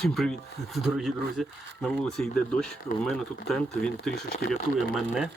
Всім привіт, дорогі друзі. На вулиці йде дощ. В мене тут тент, він трішечки рятує мене.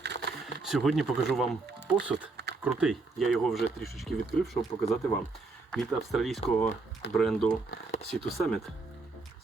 Сьогодні покажу вам посуд. Крутий. Я його вже трішечки відкрив, щоб показати вам. Від австралійського бренду Sea2 Summit.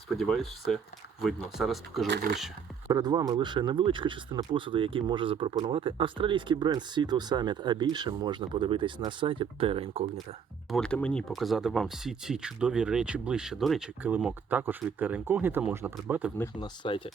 Сподіваюсь, все видно. Зараз покажу ближче. Перед вами лише невеличка частина посуду, який може запропонувати австралійський бренд Sea2 Summit, а більше можна подивитись на сайті Terra Incognita. Дозвольте мені показати вам всі ці чудові речі ближче. До речі, килимок також від Terra Incognita можна придбати в них на сайті.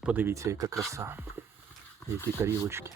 Подивіться, яка краса, які тарілочки.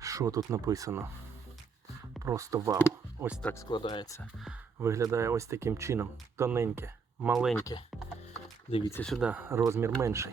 Що тут написано? Просто вау! Ось так складається. Виглядає ось таким чином. Тоненьке, маленьке. Дивіться сюди, розмір менший.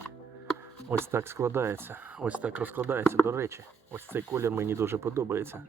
Ось так складається. Ось так розкладається. До речі, ось цей колір мені дуже подобається.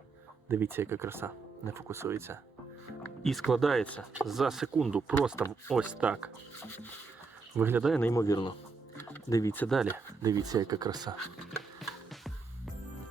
Дивіться, яка краса. Не фокусується. І складається за секунду. Просто ось так. Виглядає неймовірно. Дивіться далі. Дивіться, яка краса.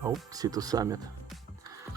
Оп, Сіту Саміт.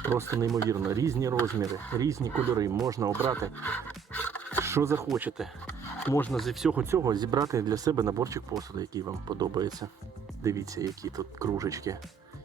Просто неймовірно. Різні розміри, різні кольори. Можна обрати, що захочете. Можна зі всього цього зібрати для себе наборчик посуду, який вам подобається. Дивіться, які тут кружечки,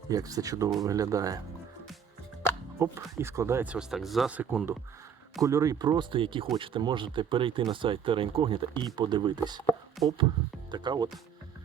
як все чудово виглядає. Оп, і складається ось так за секунду. Кольори просто, які хочете, можете перейти на сайт Terra Incognita і подивитись. Оп, така от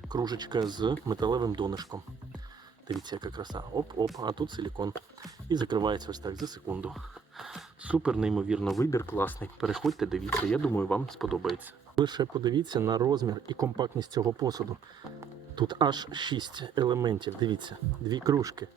кружечка з металевим донишком. Дивіться, яка краса. Оп-оп, а тут силікон. І закривається ось так за секунду. Супер неймовірно, вибір класний. Переходьте, дивіться, я думаю, вам сподобається. Лише подивіться на розмір і компактність цього посуду. Тут аж 6 елементів. Дивіться, дві кружки,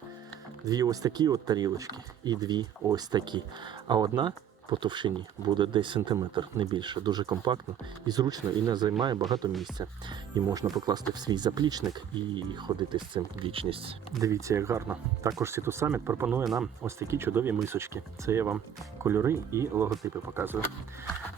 дві ось такі от тарілочки і дві ось такі. А одна по товщині буде десь сантиметр, не більше. Дуже компактно і зручно, і не займає багато місця. І можна покласти в свій заплічник і ходити з цим вічність. Дивіться, як гарно. Також Сіту Саміт пропонує нам ось такі чудові мисочки. Це я вам кольори і логотипи показую.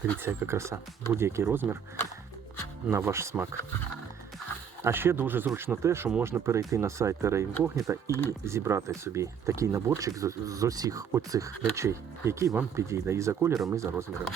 Дивіться, яка краса. Будь-який розмір на ваш смак. А ще дуже зручно те, що можна перейти на сайт Terra і зібрати собі такий наборчик з усіх оцих речей, який вам підійде і за кольором, і за розміром.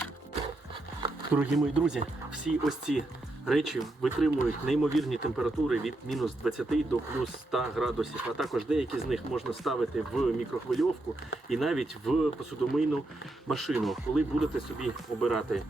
Дорогі мої друзі, всі ось ці речі витримують неймовірні температури від мінус 20 до плюс 100 градусів, а також деякі з них можна ставити в мікрохвильовку і навіть в посудомийну машину. Коли будете собі обирати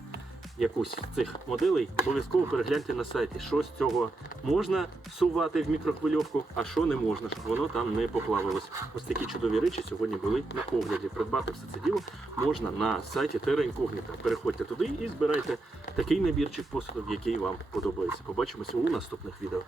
якусь з цих моделей, обов'язково перегляньте на сайті, що з цього можна сувати в мікрохвильовку, а що не можна, щоб воно там не поплавилось. Ось такі чудові речі сьогодні були на погляді. Придбати все це діло можна на сайті Terra Incognita. Переходьте туди і збирайте такий набірчик посудів, який вам подобається. Побачимося у наступних відео.